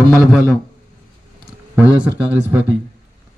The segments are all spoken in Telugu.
తుమ్మలపాలెం వైఎస్ఆర్ కాంగ్రెస్ పార్టీ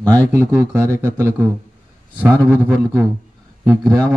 నాయకులకు కార్యకర్తలకు సానుభూతి పరులకు ఈ గ్రామ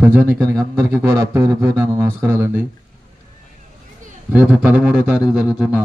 ప్రజానీకానికి అందరికీ కూడా పేరు పేరు నమస్కారాలండి. రేపు పదమూడవ తారీఖు జరుగుతున్న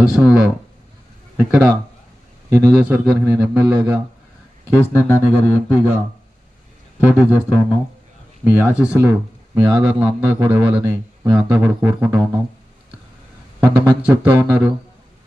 ఎలక్షన్లో ఇక్కడ ఈ నియోజకవర్గానికి నేను ఎమ్మెల్యేగా కేసినేని నాని గారి ఎంపీగా పోటీ చేస్తూ ఉన్నాం. మీ ఆశీస్సులు మీ ఆధారాలు అందరూ కూడా ఇవ్వాలని మేము అంతా కూడా కోరుకుంటూ ఉన్నాం. కొంతమంది చెప్తా ఉన్నారు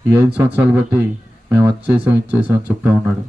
ఈ ఐదు సంవత్సరాలు బట్టి మేము అది చేసాం ఇది చేసాం అని చెప్తా ఉన్నాడు.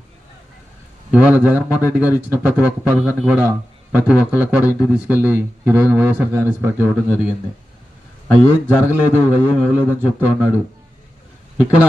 ఇవాళ జగన్మోహన్ రెడ్డి గారు ఇచ్చిన ప్రతి ఒక్క పథకాన్ని కూడా ప్రతి ఒక్కళ్ళకి కూడా ఇంటికి తీసుకెళ్ళి ఈ రోజున వైఎస్ఆర్ కాంగ్రెస్ పార్టీ ఇవ్వడం జరిగింది. అయ్యేం ఏం జరగలేదు అయ్యేం ఏం ఇవ్వలేదు అని చెప్తా ఉన్నాడు. ఇక్కడ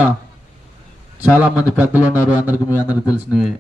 చాలామంది పెద్దలు ఉన్నారు అందరికీ మీ అందరికి తెలిసినవి.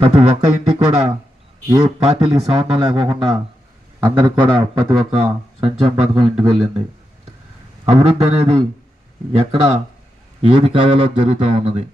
ప్రతి ఒక్క ఇంటికి కూడా ఏ పార్టీలకి సంబంధం లేకోకుండా అందరికి కూడా ప్రతి ఒక్క సంక్షేమ పథకం ఇంటికి వెళ్ళింది. అభివృద్ధి అనేది ఎక్కడ ఏది కావాలో జరుగుతూ ఉన్నది.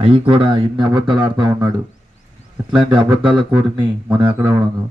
అవి కూడా ఇన్ని అబద్ధాలు ఆడుతూ ఉన్నాడు. ఇట్లాంటి అబద్ధాల కోరిని మనం ఎక్కడ ఉండదు.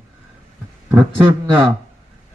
ప్రత్యేకంగా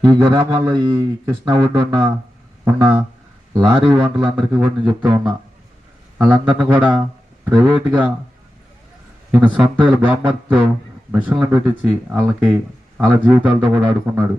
ఈ గ్రామాల్లో ఈ కృష్ణా ఒడ్డు ఉన్న ఉన్న లారీ వంటలందరికీ కూడా నేను చెప్తూ ఉన్నా. వాళ్ళందరినీ కూడా ప్రైవేట్గా ఈయన సొంత బామ్మతో మిషన్లు పెట్టించి వాళ్ళకి వాళ్ళ జీవితాలతో కూడా ఆడుకున్నాడు.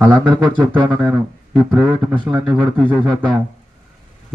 వాళ్ళందరికీ కూడా చెప్తా ఉన్నా నేను. ఈ ప్రైవేట్ మిషన్లు అన్నీ కూడా తీసేసేద్దాం.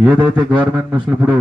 ఏదైతే గవర్నమెంట్ మిషన్లు ఇప్పుడు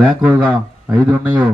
లేకుగా ఐదు ఉన్నాయో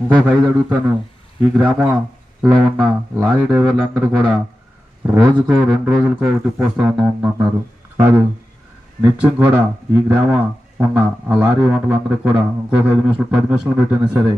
ఇంకొక ఐదు అడుగుతాను. ఈ గ్రామంలో ఉన్న లారీ డ్రైవర్లు కూడా రోజుకో రెండు రోజులకో ఒకటి పోస్తా ఉన్నాం అన్నారు కాదు నిత్యం కూడా ఈ గ్రామం ఉన్న ఆ లారీ వంటలు కూడా ఇంకొక ఐదు నిమిషాలు పది నిమిషాలు పెట్టినా సరే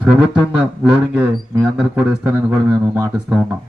ప్రభుత్వం లోడింగే మీ అందరికి కూడా ఇస్తానని కూడా నేను మాటిస్తూ ఉన్నాను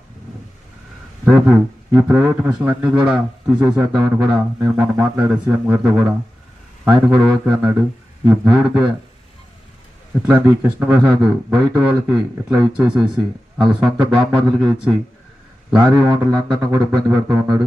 రేపు ఈ ప్రైవేట్ మిషన్లు అన్నీ కూడా తీసేసేద్దామని కూడా నేను మొన్న మాట్లాడే సీఎం గారితో కూడా ఆయన కూడా ఓకే అన్నాడు. ఈ బూడిదే ఇట్లాంటి కృష్ణప్రసాద్ బయట వాళ్ళకి ఇట్లా ఇచ్చేసేసి వాళ్ళ సొంత బామ్మర్దులకి ఇచ్చి లారీ ఓనర్లు అందరినీ కూడా ఇబ్బంది పెడుతూ ఉన్నాడు.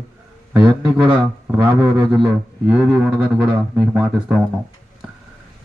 అవన్నీ కూడా రాబోయే రోజుల్లో ఏది ఉండదని కూడా మీకు మాటిస్తూ ఉన్నాం.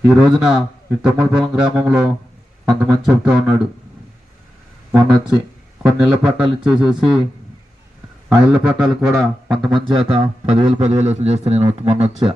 ఈ రోజున ఈ తొమ్మలపొలం గ్రామంలో కొంతమంది చెప్తూ ఉన్నాడు. మొన్న వచ్చి కొన్ని ఇళ్ళ పట్టాలు ఇచ్చేసేసి ఆ ఇళ్ళ పట్టాలు కూడా కొంతమంది చేత పదివేలు పదివేలు వసూలు చేస్తే నేను మొన్న వచ్చా.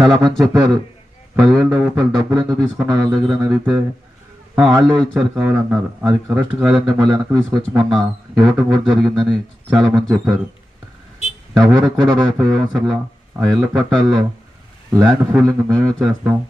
చాలా మంది చెప్పారు పదివేల రూపాయలు డబ్బులు ఎందుకు తీసుకున్నారు వాళ్ళ దగ్గర అని అడిగితే వాళ్ళే ఇచ్చారు కావాలన్నారు. అది కరెక్ట్ కాదండి మళ్ళీ వెనక్కి తీసుకొచ్చి మొన్న ఇవ్వటం కూడా జరిగిందని చాలా మంది చెప్పారు. ఎవరికి కూడా రూపాయి అవసరంలా ఆ ఇళ్ళ పట్టాల్లో ల్యాండ్ ఫూలింగ్ మేమే చేస్తాం.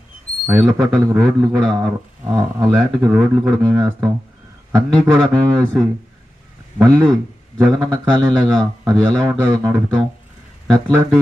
ఆ ఇళ్ళ పట్టాలకు రోడ్లు కూడా ఆ- ఆ ల్యాండ్కి రోడ్లు కూడా మేమే వేస్తాం. అన్నీ కూడా మేమే వేసి మళ్ళీ జగనన్న కాలనీలాగా అది ఎలా ఉంటుందో నడుపుతాం ఎట్లాంటి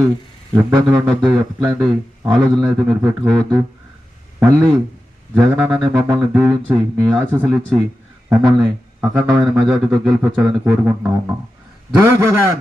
ఇబ్బందులు ఉండొద్దు ఎట్లాంటి ఆలోచనలు అయితే మీరు పెట్టుకోవద్దు. మళ్ళీ జగనన్నని మమ్మల్ని దీవించి మీ ఆశీస్సులు ఇచ్చి మమ్మల్ని అఖండమైన మెజార్టీతో గెలిపించాలని కోరుకుంటున్నా ఉన్నాం జై జగన్!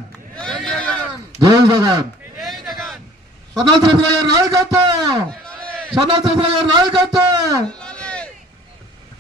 జై జగన్! సదాశివ గారి నాయకత్వం! సదాశివ గారి నాయకత్వం!